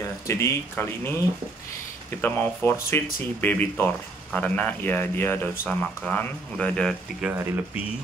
ya jadi kali ini kita mau force feed si baby Thor. Karena ya dia udah usah makan udah ada tiga hari lebih.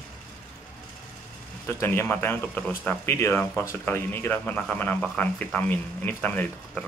Terus dan dia matanya untuk terus. Tapi di dalam force feed kali ini kita akan menambahkan vitamin. Ini vitamin dari dokter.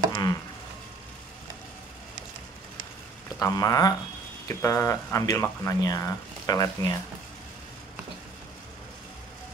Hmm. pertama kita ambil makanannya peletnya.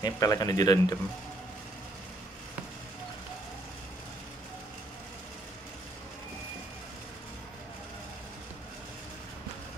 Ini pelet yang udah direndam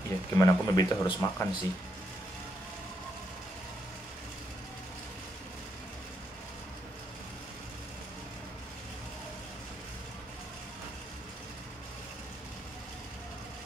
ya gimana pun baby harus makan sih.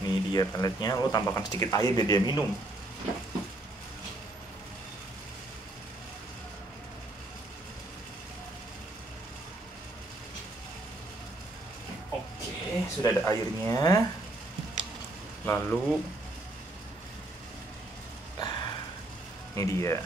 Ini dia peletnya lo tambahkan sedikit air biar dia minum. Oke sudah ada airnya. Lalu ini dia.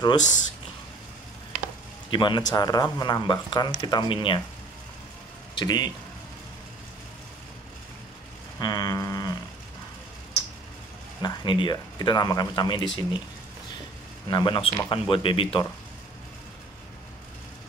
Terus gimana cara menambahkan vitaminnya? Jadi hmm, nah ini dia. Kita nambahkan vitamin di sini. Nambah nafsu makan buat baby Thor.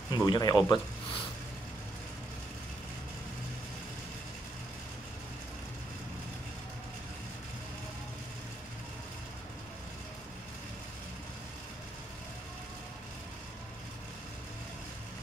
Hmm, baunya kayak obat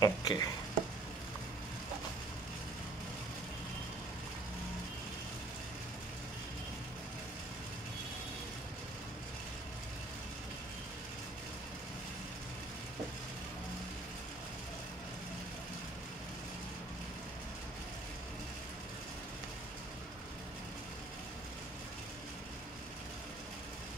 Oke.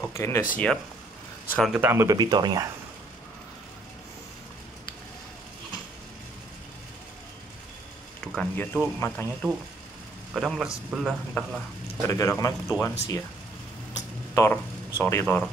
Oke, ini udah siap. Sekarang kita ambil baby tornya. Kan dia tuh matanya tuh kadang melek sebelah entahlah. Gara-gara kemarin ketuan sih ya. Thor sorry Thor.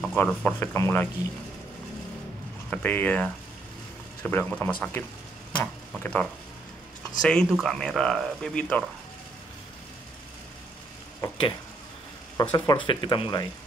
Aku harus forfeit kamu lagi. Tapi ya sebelah kamu tambah sakit. Nah, pakai Thor. Saya itu kamera baby Thor. Oke. Proses forfeit kita mulai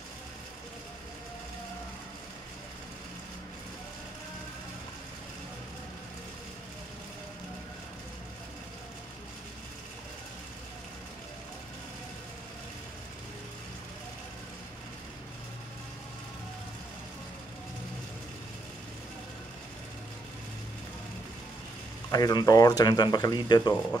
Ayo dong Thor, jangan tanpa pakai lidah Thor.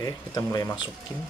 Oke, kita mulai masukin.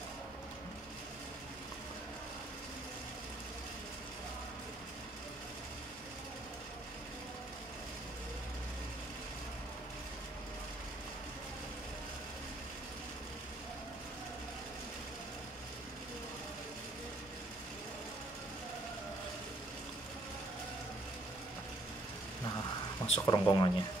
Nah, masuk rongkongannya.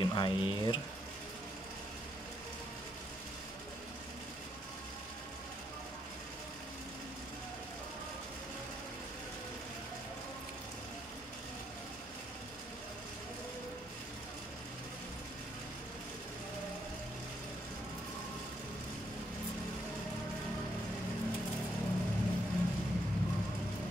Din air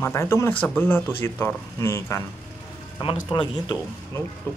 matanya tuh melek sebelah tuh si Thor. Nih kan. Teman satu lagi tuh nutup.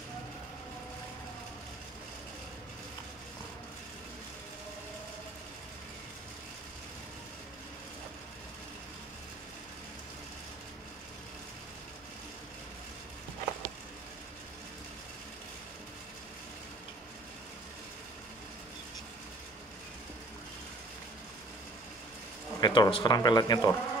Oke Thor, sekarang peletnya Thor.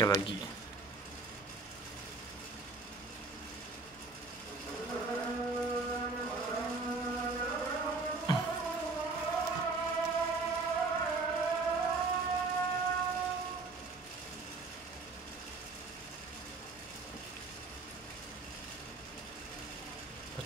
Sekali lagi.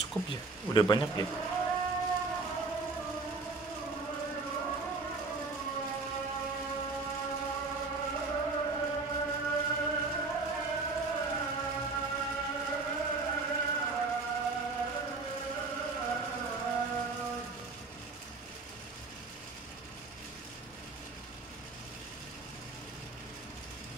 Cukup ya? Udah banyak ya?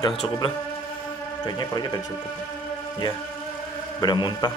Udah cukup lah. Kayaknya kalau udah cukup. Ya, udah muntah.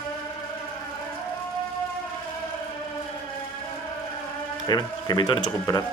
Kayaknya KB itu udah cukup berat.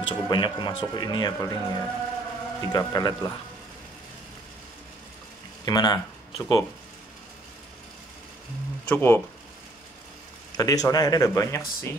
Udah cukup banyak masuk ini ya paling ya tiga pelet lah. Gimana? Cukup? Cukup. Tadi soalnya akhirnya ada banyak sih.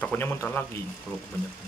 Takutnya muntah lagi kalau kebanyakan.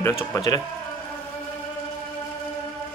Yaudah cukup aja deh.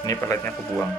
Ini peletnya aku buang.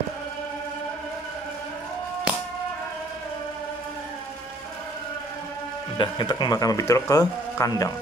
Udah kita kembangkan ke kandang.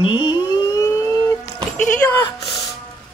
Nih iya.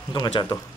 Untung nggak jatuh